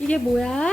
이게 뭐야?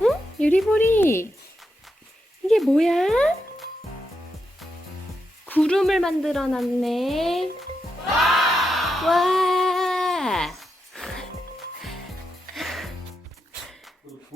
응? 유리보리. 이게 뭐야? 구름을 만들어 놨네. 와.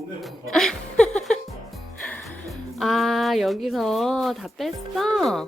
아, 여기서 다 뺐어?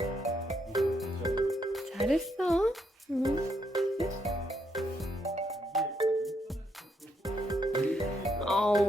잘했어.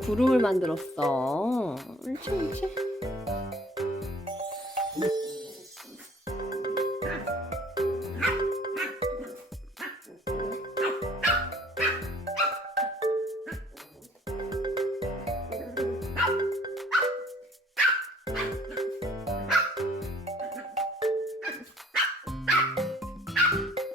구름을 만들었어. 옳지, 옳지.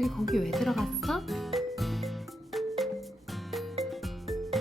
유리 거기 왜 들어갔어?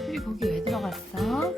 유리 거기 왜 들어갔어?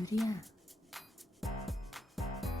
유리야,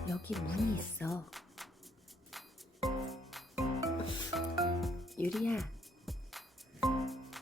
여기 문이 있어. 유리야,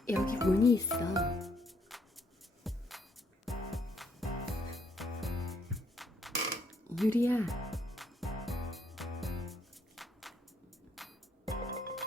여기 문이 있어. 유리야,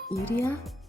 유리야,